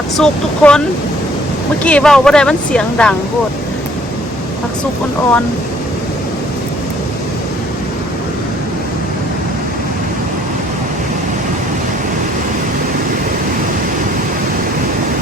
ผักสุกทุกคน เมื่อกี้เบาบ่ได้มันเสียงดังโคตรผักสุกอ่อนๆ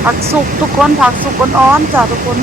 ผักสุกทุกคนผักสุกอ่อนๆจ้าทุกคน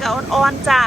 คนนี่ก็อ่อนๆจ้า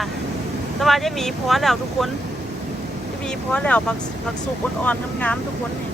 แต่ว่าจะมีพอแล้วทุกคน จะมีพอแล้วผักผักสุกอ่อนๆงามๆทุกคนนี่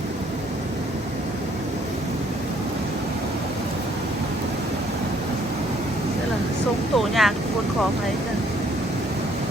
นี่แหละทรงโตยากทุกคนขออภัยจ้ะ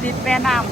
ติดแม่น้ำ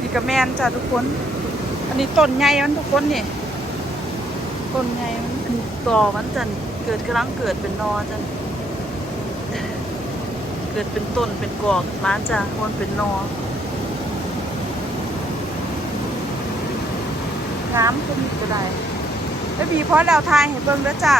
นี่ก็แมนจ้ะทุกคน อันนี้ต้นใหญ่มันทุกคนนี่ ต้นไงมันอันต่อมันจัน เกิดกำลังเกิดเป็นนอจันเกิดเป็นต้นเป็นกอกมาจ้ะมันเป็นนอน้ำก็มีก็ได้แล้วบีพอแล้วทายให้เบิ่งแล้วจ้ะ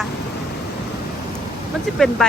มันจะเป็นใบ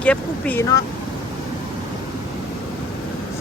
เก็บคู่ปีเนาะ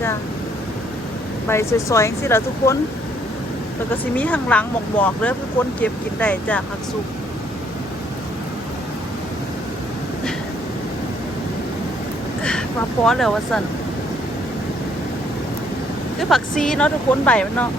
จ้ะใบสวยๆอย่างสิละทุกคน แล้วก็สิมีข้างหลังหมอกๆเลยทุกคนเก็บกินได้จ้ะผักสุก มาพอแล้วว่าสันคือผักซีเนาะทุกคนใบมันเนาะ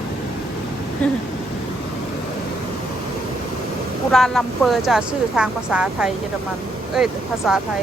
กุรานลัมเปอร์จะชื่อทางภาษาไทยเยอรมัน เอ้ย ภาษาไทย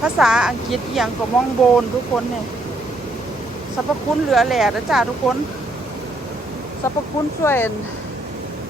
ภาษาอังกฤษอย่างก็มองโบนทุกคนเนี่ยสรรพคุณเหลือแหล่นะจ้าทุกคนสรรพคุณช่วย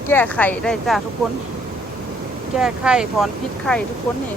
แก้ไขได้จ้าทุกคน แก้ไขถอนพิษไข้ทุกคนนี่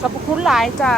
สรรพคุณหลายจ้า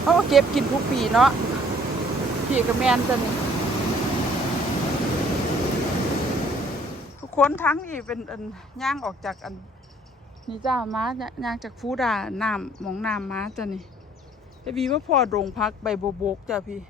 เขาก็เก็บกินทุกปีเนาะพี่กับแมนจะนี่ทุกคนทั้งนี่เป็นอันย่างออกจากอันนี่จ้ามาย่างจากฟูดาน้ำหมองน้ำมาจ้ะนี่ไอ้บีว่าพ่อดงพักใบโบกจ้ะพี่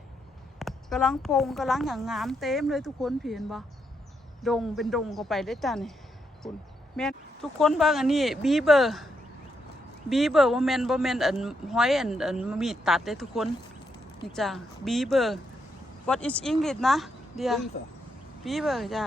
กำลังปงกำลังอย่างงามเต็มเลยทุกคนพี่เห็นปะดงเป็นดงเข้าไปได้จ้ะนี่คุณแม่ทุกคนเบางอันนี้บีเบอร์ บีเบอร์ว่าแมนว่าแมนอันห้อยอันอันมีดตัดได้ทุกคนนี่จ้ะบีเบอร์ what is English นะเดีย Beaver. บีเบอร์จ้ะ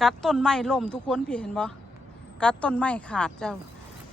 กัดต้นไม้ล่มทุกคนพี่เห็นปะกัดต้นไม้ขาดจ้ะ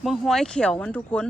มึงห้อยเขียวมันทุกคน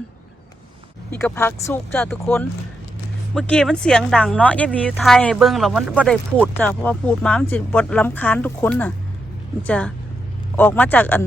นี่ก็พักสุกจ้ะทุกคน เมื่อกี้มันเสียงดังเนาะยายวีไทยให้เบิ่งแล้วมันบ่ได้พูดจ้ะเพราะว่าพูดมามันสิบดลำคาญทุกคนน่ะ มันจะออกมาจากอัน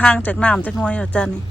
ห่างจากน้ำจักหน้อยแล้วจ้ะนี่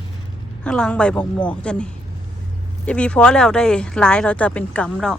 ข้างล่างใบบอกหมอกจ้ะนี่ยายวีพอแล้วได้หลายแล้วจะเป็นกำแล้ว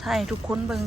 ไทยทุกคนเบิง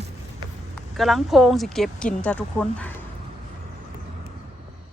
กำลังโพงสิเก็บกินจ้ะทุกคน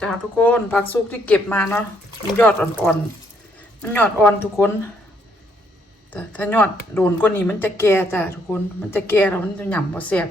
จ้าทุกคนผักสุกที่เก็บมาเนาะมันยอดอ่อนๆมันยอดอ่อนทุกคนแต่ถ้ายอดโดนกว่านี้มันจะแก่จ้ะทุกคน มันจะแก่แล้วมันจะหย่ำบ่แซ่บ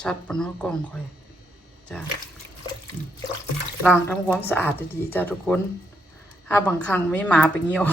ชัดปะเนาะกล้องคอยจ้ะอืมล้างทำความสะอาดดีๆจ้ะทุกคน ถ้าบางครั้งไม่หมาไปเงี้ยว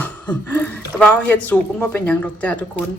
แต่ว่าเฮ็ดสูกุนบ่เป็นหยังดอกจ้ะทุกคน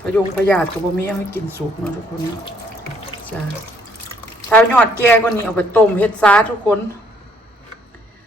พยงพยาธิก็บ่มีเอาให้กินสุกเนาะทุกคนเนาะจ้ะถ้ายอดแก่กว่านี้เอาไปต้มเฮ็ดซาทุกคน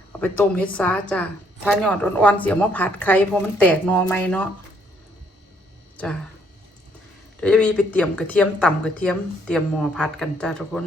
เอาไปต้มเฮ็ดซาจ้ะถ้ายอดอ่อนๆเสียมาผัดไข่เพราะมันแตกนอไหมเนาะจ้ะเดี๋ยวจะมีไปเตรียมกระเทียมต่ำกระเทียม เตรียมหม้อผัดกันจ้าทุกคน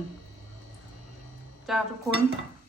จ้าทุกคน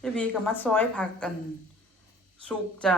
ยายวีกับมาซอยผักกัน สุกจ้ะ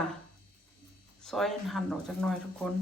ซอยหั่นออกจากหน้อยทุกคน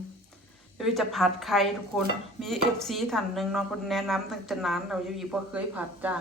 ยายวีจะผัดไข่ทุกคน มีเอฟซีท่านหนึ่งเนาะคนแนะนำตั้งจะนานเรายายวีบ่เคยผัดจ้า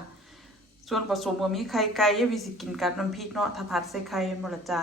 ส่วนผสมก็มีไข่ไก่ยายวีสิกินกับน้ำพริกเนาะถ้าผัดใส่ไข่หมดละจ้า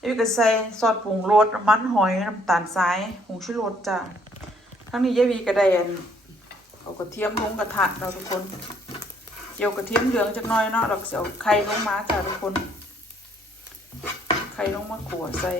ยายวีก็ใส่ซอสปรุงรสน้ำมันหอยน้ำตาลทรายผงชูรสจ้าทั้งนี้ยายวีก็ได้อันเอากระเทียมลงกระทะเราทุกคน เจียวกระเทียมเหลืองจักหน้อยเนาะเราก็สิเอาไข่ลงมาจ้าทุกคน ไข่ลงมาขัวใส่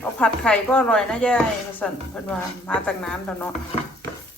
เอาผัดไข่ก็อร่อยนะยายพสันเพิ่นว่ามาตั้งนานแล้วเนาะ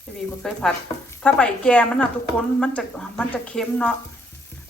ยายวีบ่เคยผัด ถ้าใบแกมันนะทุกคนมันจะมันจะเค็มเนาะ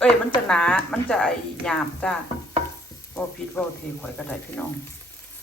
เอ้ยมันจะหนา มันจะไอหยาบจ้าบ่ผิดบ่เทข่อยก็ได้พี่น้อง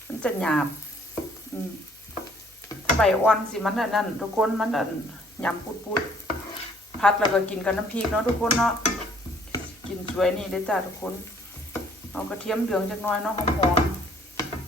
มันจะหยาบ อืมถ้าใบอ่อนสิมันอันนั่นทุกคนมันอันยำปุดปุด พัดแล้วก็กินกับน้ำพริกเนาะทุกคนเนาะกินสวยนี่เลยจ้าทุกคน เอากระเทียมเหลืองจักหน้อยเนาะหอม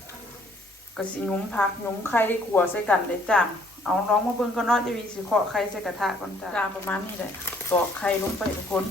ๆก็สิหยุ้มผักหยุ้มไข่ขัวใส่กันเลยจ้าเอาน้องมาเบิ่งก็เนาะจะมีสิเคาะไข่ใส่กระทะก่อนจ้าจ้าประมาณนี้แหละตอกไข่ลงไปทุกคน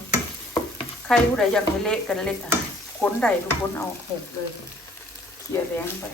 ไข่ผู้ใดอยากให้เละกันเละอะคนใดทุกคนเอาหกเลยเขี่ยแรงไป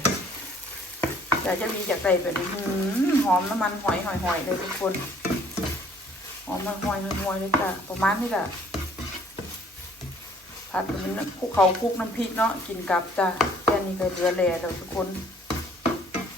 อยากจะมีอยากได้แบบนี้หืมหอมน้ำมันหอยหอยหอยเลยทุกคนห อมมันหอยหอยหอยเลยจ้ะประมาณนี้แหละผัดมันคุกเขาคุกน้ำพริกเนาะกินกับจ้ะแค่นี้ก็เหลือแหล่แล้วทุกคน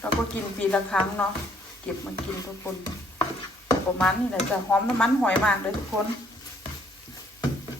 เราก็กินปีละครั้งเนาะเก็บมากินทุกคน ประมาณนี้แหละจ้ะหอมน้ำมันหอยมากเลยทุกคน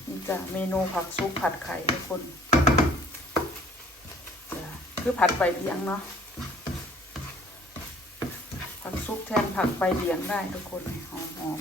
นี่จ้ะเมนูผักซุปผัดไข่ทุกคนจ้ะคือผัดใบเลี้ยงเนาะผักซุปแทนผักใบเลียงได้ทุกคนหอมหอม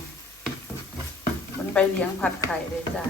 ๆมันใบเลี้ยงผัดไข่เลยจ้ะ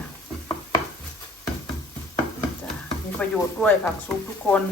จ้ะมีประโยชน์ด้วยผักซุปทุกคน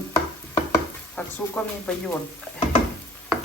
ผักซุปก็มีประโยชน์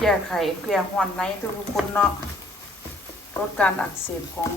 แก้ไขแก้หอนในทุกคนเนาะลดการอักเสบของ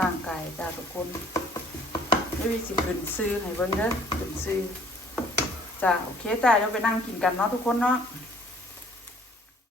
ร่างกายจ้ะทุกคนไม่มีสิขึ้นซื้อให้เบิ่งเด้อขึ้นซื้อจ้ะโอเคจ้ะเดี๋ยวไปนั่งกินกันเนาะทุกคนเนาะ